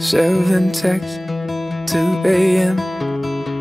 Seven texts, 2 a.m.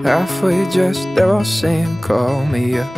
Halfway dressed, they're all saying, Call me up.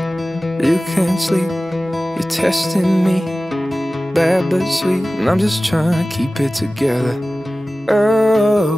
You can't sleep, you're testing me. Bad but sweet, and I'm just trying to keep it together. Oh,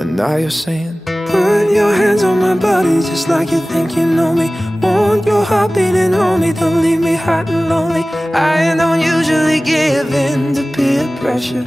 and now you're saying, Put your hands on my body just like you think you know me. Want your heart beating on me, don't leave me hot and lonely. I don't usually give in to peer pressure,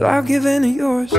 but I'll give in to yours.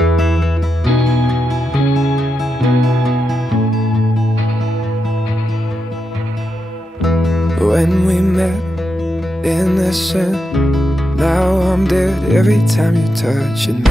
When we met, innocent. Now I'm dead every time you're touching me.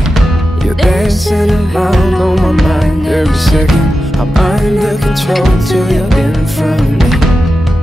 You're dancing around on my mind every second. I'm under control till you're in front of me.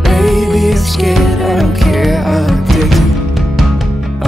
Baby, I'm scared, I don't care, I'm addicted.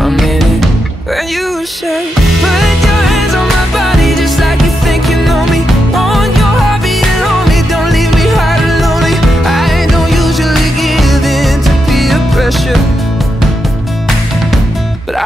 I'm in it. When you say,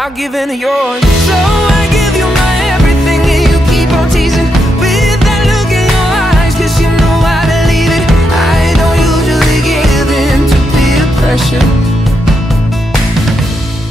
I'll give in to yours. So I give you my everything, and you keep on teasing with that look in your eyes, 'cause you know I believe it. I don't usually give in to peer pressure,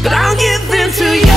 but I'll give in to yours.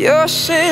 And you're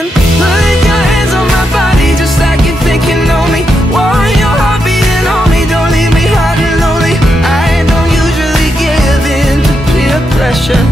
Put your hands on my body just like you think you know me. Want your heart beating on me, don't leave me hot and lonely. I don't usually give in to peer pressure,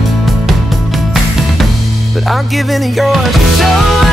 but I'll give in to yours. So